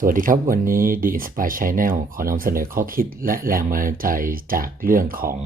สวัสดีครับ วันนี้ The Inspire Channel ขอนำเสนอข้อคิดและแรงบันดาลใจจากเรื่องของ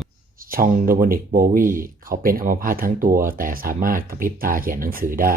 ชองโดมินิกโบวีเขาเป็นอัมพาตทั้งตัว แต่สามารถกระพริบตาเขียนหนังสือได้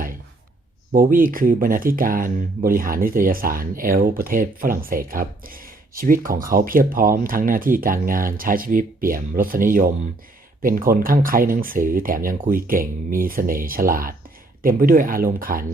โบวีคือบรรณาธิการบริหารนิตยสารเอลประเทศฝรั่งเศสครับ ชีวิตของเขาเพียบพร้อมทั้งหน้าที่การงานใช้ชีวิตเปี่ยมรสนิยม เป็นคนข้างใครหนังสือแถมยังคุยเก่ง มีเสน่ห์ฉลาด เต็มไปด้วยอารมณ์ขัน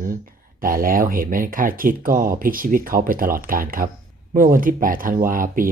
แต่แล้วเหตุไม่คาดคิดก็พลิกชีวิตเขาไปตลอดกาลครับ เมื่อวันที่ 8 ธันวาปี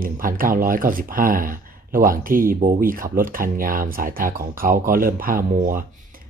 1995 ระหว่างที่โบวีขับรถคันงาม สายตาของเขาก็เริ่มผ้ามัว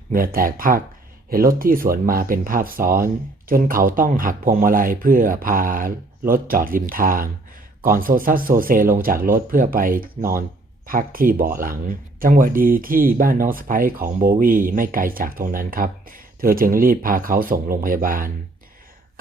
เหงื่อแตกพัก เห็นรถที่สวนมาเป็นภาพซ้อน จนเขาต้องหักพวงมาลัยเพื่อพารถจอดริมทาง ก่อนโซซัสโซเซลงจากรถเพื่อไปนอนพักที่เบาะหลัง จังหวะดีที่บ้านน้องสไปของโบวีไม่ไกลจากตรงนั้นครับ เธอจึงรีบพาเขาส่งโรงพยาบาล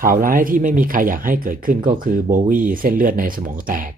ข่าวร้ายที่ไม่มีใครอยากให้เกิดขึ้นก็คือโบวีเส้นเลือดในสมองแตก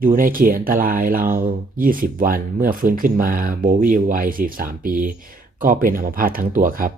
อยู่ในเขตอันตรายราว 20 วัน เมื่อฟื้นขึ้นมาโบวีวัย 43 ปี ก็เป็นอัมพาตทั้งตัวครับ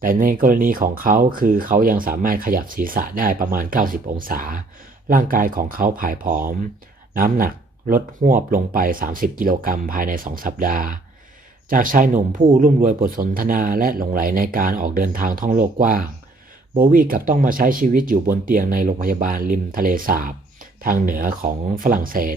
แต่ในกรณีของเขาคือเขายังสามารถขยับศีรษะได้ประมาณ 90 องศา ร่างกายของเขาผายผอม น้ำหนักลดหวบลงไป 30 กิโลกรัมภายใน 2 สัปดาห์ จากชายหนุ่มผู้รุ่มรวยบทสนทนาและหลงไหลในการออกเดินทางท่องโลกกว้าง โบวี่กับต้องมาใช้ชีวิตอยู่บนเตียงในโรงพยาบาลริมทะเลสาบ ทางเหนือของฝรั่งเศส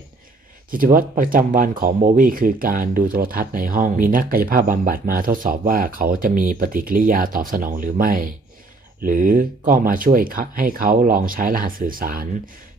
กิจวัตรประจำวันของโบวี่คือการดูโทรทัศน์ในห้อง มีนักกายภาพบำบัดมาทดสอบว่าเขาจะมีปฏิกิริยาตอบสนองหรือไม่ หรือก็มาช่วยให้เขาลองใช้รหัสสื่อสาร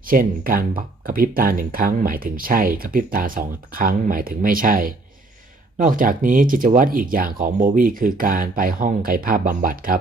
เช่น การกระพริบตาหนึ่งครั้งหมายถึงใช่ กระพริบตาสองครั้งหมายถึงไม่ใช่ นอกจากนี้กิจวัตรอีกอย่างของโบวี่คือการไปห้องกายภาพบำบัดครับ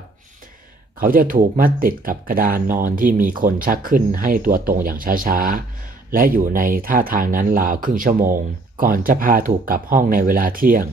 เขาจะถูกมัดติดกับกระดานนอนที่มีคนชักขึ้นให้ตัวตรงอย่างช้าๆ และอยู่ในท่าทางนั้นราวครึ่งชั่วโมง ก่อนจะพาถูกกลับห้องในเวลาเที่ยง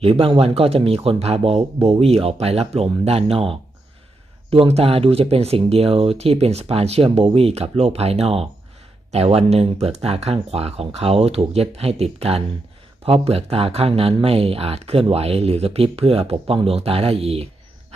หรือบางวันก็จะมีคนพาโบวี่ออกไปรับลมด้านนอก ดวงตาดูจะเป็นสิ่งเดียวที่เป็นสะพานเชื่อมโบวี่กับโลกภายนอก แต่วันหนึ่งเปลือกตาข้างขวาของเขาถูกเย็บให้ติดกันเพราะเปลือกตาข้างนั้นไม่อาจเคลื่อนไหวหรือกระพริบเพื่อปกป้องดวงตาได้อีก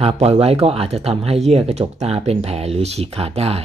หากปล่อยไว้ก็อาจจะทำให้เยื่อกระจกตาเป็นแผลหรือฉีกขาดได้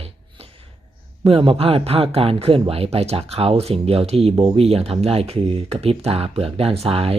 เมื่อมาพาดภาคการเคลื่อนไหวไปจากเขาสิ่งเดียวที่โบวี่ยังทำได้คือกระพริบตาเปลือกด้านซ้าย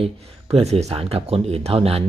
เพื่อสื่อสารกับคนอื่นเท่านั้น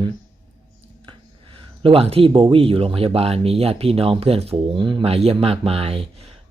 ระหว่างที่โบวี่อยู่โรงพยาบาลมีญาติพี่น้องเพื่อนฝูงมาเยี่ยมมากมาย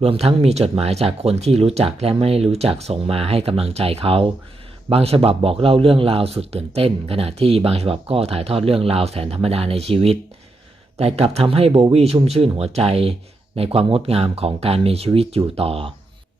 รวมทั้งมีจดหมายจากคนที่รู้จักและไม่รู้จักส่งมาให้กำลังใจเขา บางฉบับบอกเล่าเรื่องราวสุดตื่นเต้น ขณะที่บางฉบับก็ถ่ายทอดเรื่องราวแสนธรรมดาในชีวิต แต่กลับทำให้โบวี่ชุ่มชื่นหัวใจ ในความงดงามของการมีชีวิตอยู่ต่อ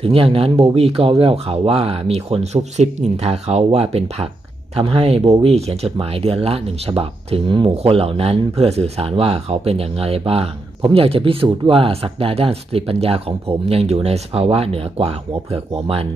ถึงอย่างนั้นโบวี่ก็แว่วข่าวว่ามีคนซุบซิบนินทาเขาว่าเป็นผักทำให้โบวี่เขียนจดหมายเดือนละหนึ่งฉบับ ถึงหมู่คนเหล่านั้นเพื่อสื่อสารว่าเขาเป็นอย่างไรบ้าง ผมอยากจะพิสูจน์ว่าศักดาด้านสติปัญญาของผมยังอยู่ในสภาวะเหนือกว่าหัวเผือกหัวมัน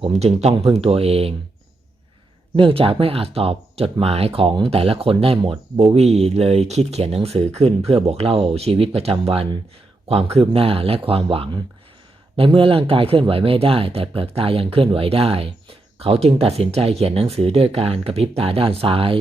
ผมจึงต้องพึ่งตัวเอง เนื่องจากไม่อาจตอบจดหมายของแต่ละคนได้หมด โบวี่เลยคิดเขียนหนังสือขึ้นเพื่อบอกเล่าชีวิตประจำวัน ความคืบหน้าและความหวัง ในเมื่อร่างกายเคลื่อนไหวไม่ได้ แต่เปลือกตายังเคลื่อนไหวได้ เขาจึงตัดสินใจเขียนหนังสือด้วยการกระพริบตาด้านซ้าย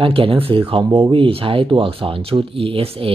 การเขียนหนังสือของโบวี่ใช้ตัวอักษรชุด ESA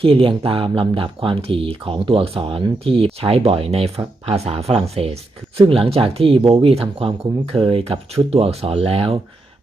ที่เรียงตามลำดับความถี่ของตัวอักษรที่ใช้บ่อยในภาษาฝรั่งเศส ซึ่งหลังจากที่โบวี่ทำความคุ้นเคยกับชุดตัวอักษรแล้ว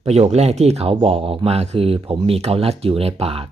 ประโยคแรกที่เขาบอกออกมาคือ ผมมีเกาลัดอยู่ในปาก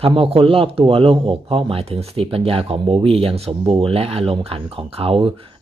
ทำเอาคนรอบตัวโล่งอกเพราะหมายถึงสติปัญญาของโบวี่ยังสมบูรณ์และอารมณ์ขันของเขา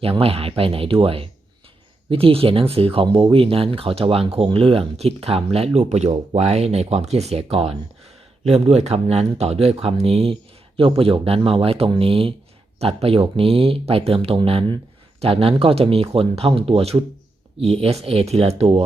ยังไม่หายไปไหนด้วย วิธีเขียนหนังสือของโบวี่นั้นเขาจะวางโครงเรื่องคิดคำและรูปประโยคไว้ในความคิดเสียก่อน เริ่มด้วยคำนั้นต่อด้วยคำนี้ โยกประโยคนั้นมาไว้ตรงนี้ ตัดประโยคนี้ไปเติมตรงนั้น จากนั้นก็จะมีคนท่องตัวชุด ESA ทีละตัว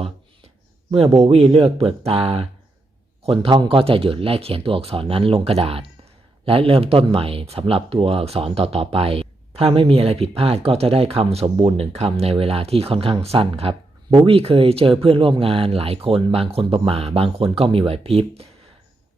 เมื่อโบวี่เลือกเปลือกตา คนท่องก็จะหยุดและเขียนตัวอักษรนั้นลงกระดาษ และเริ่มต้นใหม่สำหรับตัวอักษรต่อๆไป ถ้าไม่มีอะไรผิดพลาดก็จะได้คำสมบูรณ์หนึ่งคำในเวลาที่ค่อนข้างสั้นครับ โบวี่เคยเจอเพื่อนร่วมงานหลายคน บางคนประหม่าบางคนก็มีไหวพริบ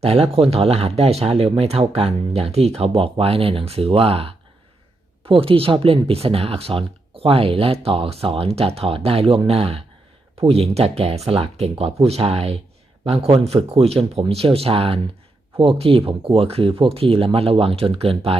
แต่ละคนถอดรหัสได้ช้าเร็วไม่เท่ากัน อย่างที่เขาบอกไว้ในหนังสือว่า พวกที่ชอบเล่นปริศนาอักษรไขว้และต่ออักษรจะถอดได้ล่วงหน้า ผู้หญิงจะแก่สลักเก่งกว่าผู้ชาย บางคนฝึกคุยจนผมเชี่ยวชาญ พวกที่ผมกลัวคือพวกที่ระมัดระวังจนเกินไป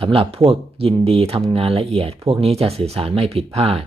สำหรับพวกยินดีทำงานละเอียด พวกนี้จะสื่อสารไม่ผิดพลาด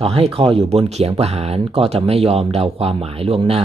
ต่อให้คออยู่บนเขียงประหารก็จะไม่ยอมเดาความหมายล่วงหน้า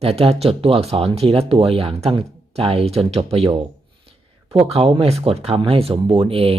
แต่จะจดตัวอักษรทีละตัวอย่างตั้งใจจนจบประโยค พวกเขาไม่สะกดคำให้สมบูรณ์เอง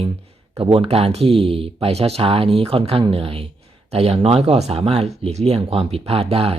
กระบวนการที่ไปช้าๆนี้ค่อนข้างเหนื่อย แต่อย่างน้อยก็สามารถหลีกเลี่ยงความผิดพลาดได้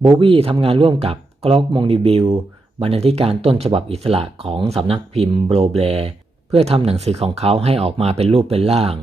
โบวี่ทำงานร่วมกับกล็อกมองดิบิลบรรณาธิการต้นฉบับอิสระของสำนักพิมพ์โบรเบลเพื่อทำหนังสือของเขาให้ออกมาเป็นรูปเป็นร่าง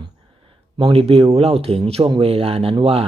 มองดิบิลเล่าถึงช่วงเวลานั้นว่า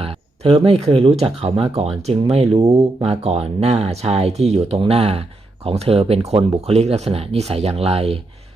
เธอไม่เคยรู้จักเขามาก่อน จึงไม่รู้มาก่อนหน้าชายที่อยู่ตรงหน้า ของเธอเป็นคนบุคลิกลักษณะนิสัยอย่างไร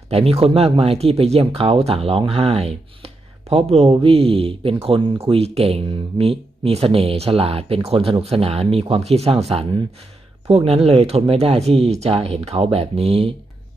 แต่มีคนมากมายที่ไปเยี่ยมเขาต่างร้องไห้ เพราะโบรวี่เป็นคนคุยเก่ง มีมีเสน่ห์ฉลาด เป็นคนสนุกสนานมีความคิดสร้างสรรค์ พวกนั้นเลยทนไม่ได้ที่จะเห็นเขาแบบนี้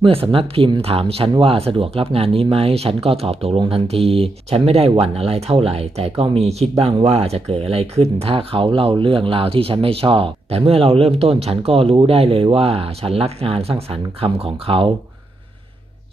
เมื่อสำนักพิมพ์ถามฉันว่าสะดวกรับงานนี้ไหม ฉันก็ตอบตกลงทันที ฉันไม่ได้หวั่นอะไรเท่าไหร่ แต่ก็มีคิดบ้างว่าจะเกิดอะไรขึ้น ถ้าเขาเล่าเรื่องราวที่ฉันไม่ชอบ แต่เมื่อเราเริ่มต้นฉันก็รู้ได้เลยว่า ฉันรักงานสร้างสรรค์คำของเขา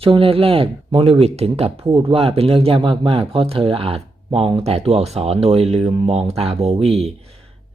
ช่วงแรกๆ มองเดวิดถึงกับพูดว่าเป็นเรื่องยากมากๆ เพราะเธออาจมองแต่ตัวอักษรโดยลืมมองตาโบวี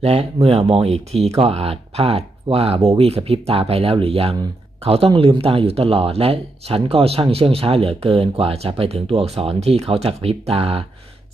และเมื่อมองอีกทีก็อาจพลาดว่าโบวีกระพริบตาไปแล้วหรือยัง เขาต้องลืมตาอยู่ตลอด และฉันก็ช่างเชื่องช้าเหลือเกินกว่าจะไปถึงตัวอักษรที่เขาจะกพริบตา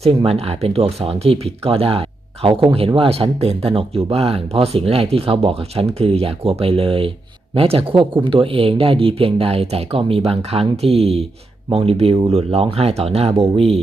ซึ่งมันอาจเป็นตัวอักษรที่ผิดก็ได้ เขาคงเห็นว่าฉันตื่นตระหนกอยู่บ้าง เพราะสิ่งแรกที่เขาบอกกับฉันคืออย่ากลัวไปเลย แม้จะควบคุมตัวเองได้ดีเพียงใด แต่ก็มีบางครั้งที่มองดิบิลหลุดร้องไห้ต่อหน้าโบวี่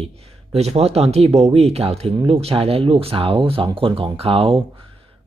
โดยเฉพาะตอนที่โบวี่กล่าวถึงลูกชายและลูกสาวสองคนของเขา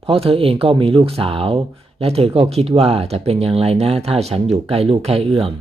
เพราะเธอเองก็มีลูกสาว และเธอก็คิดว่าจะเป็นอย่างไรนะถ้าฉันอยู่ใกล้ลูกแค่เอื้อม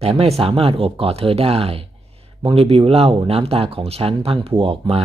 แต่ไม่สามารถโอบกอดเธอได้มองดิบิลเล่าน้ำตาของฉันพังพัวออกมา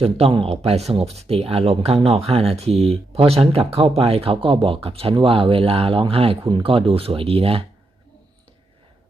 จนต้องออกไปสงบสติอารมณ์ข้างนอก 5 นาที พอฉันกลับเข้าไปเขาก็บอกกับฉันว่าเวลาร้องไห้คุณก็ดูสวยดีนะ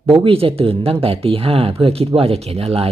โบวี่จะตื่นตั้งแต่ตีห้าเพื่อคิดว่าจะเขียนอะไร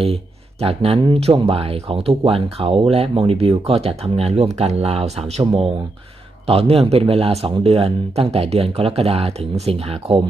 จากนั้นช่วงบ่ายของทุกวันเขาและมองดิบิลก็จะทำงานร่วมกันราว3ชั่วโมง ต่อเนื่องเป็นเวลา 2 เดือนตั้งแต่เดือนกรกฎาถึงสิงหาคม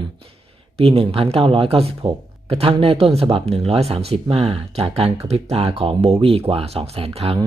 ปี 1996 กระทั่งได้ต้นฉบับ 130 มาจากการกระพริบตาของโบวี่กว่า 200,000 ครั้ง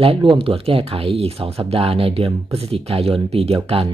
และร่วมตรวจแก้ไขอีก 2 สัปดาห์ในเดือนพฤศจิกายนปีเดียวกัน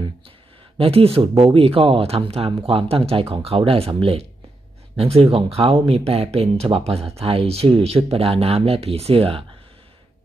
ในที่สุดโบวี่ก็ทำตามความตั้งใจของเขาได้สำเร็จ หนังสือของเขามีแปลเป็นฉบับภาษาไทยชื่อชุดประดาน้ำและผีเสื้อ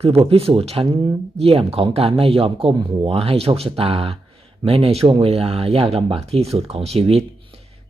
คือบทพิสูจน์ชั้นเยี่ยมของการไม่ยอมก้มหัวให้โชคชะตา แม้ในช่วงเวลายากลำบากที่สุดของชีวิต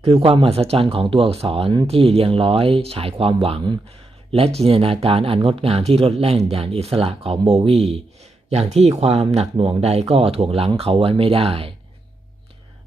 คือความมหัศจรรย์ของตัวอักษรที่เรียงร้อยฉายความหวัง และจินตนาการอันงดงามที่ลดแล่นอย่างอิสระของโบวีอย่างที่ความหนักหน่วงใดก็ถ่วงหลังเขาไว้ไม่ได้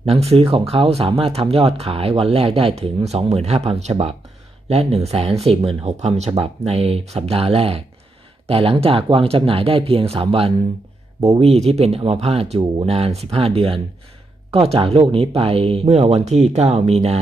หนังสือของเขาสามารถทำยอดขายวันแรกได้ถึง 25,000 ฉบับ และ 146,000 ฉบับในสัปดาห์แรก แต่หลังจากวางจำหน่ายได้เพียง 3 วัน โบวีที่เป็นอัมพาตอยู่นาน 15 เดือน ก็จากโลกนี้ไปเมื่อวันที่ 9 มีนา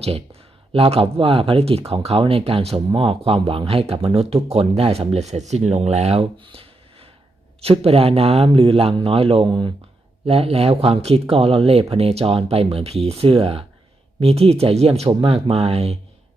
1997ราวกับว่าภารกิจของเขาในการสมมอบความหวังให้กับมนุษย์ทุกคนได้สำเร็จเสร็จสิ้นลงแล้ว ชุดประดาน้ำลือลังน้อยลง และแล้วความคิดก็ล่อนเล่พเนจรไปเหมือนผีเสื้อ มีที่จะเยี่ยมชมมากมาย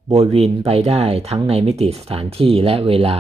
โบยวินไปได้ทั้งในมิติสถานที่และเวลา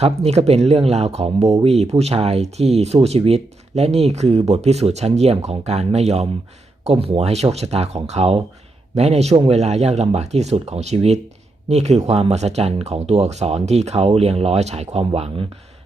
ครับนี่ก็เป็นเรื่องราวของโบวี่ผู้ชายที่สู้ชีวิต และนี่คือบทพิสูจน์ชั้นเยี่ยมของการไม่ยอม ก้มหัวให้โชคชะตาของเขา แม้ในช่วงเวลายากลำบากที่สุดของชีวิต นี่คือความมหัศจรรย์ของตัวอักษรที่เขาเรียงร้อยฉายความหวัง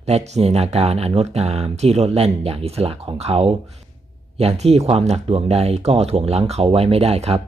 และจินตนาการอันงดงามที่ลดแล่นอย่างอิสระของเขา อย่างที่ความหนักดวงใดก็ถ่วงลังเขาไว้ไม่ได้ครับ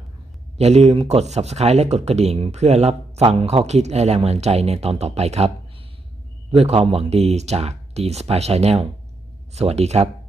อย่าลืมกด subscribe และกดกระดิ่ง เพื่อรับฟังข้อคิดและแรงบันดาลใจในตอนต่อไปครับ ด้วยความหวังดีจาก The Inspire Channel สวัสดีครับ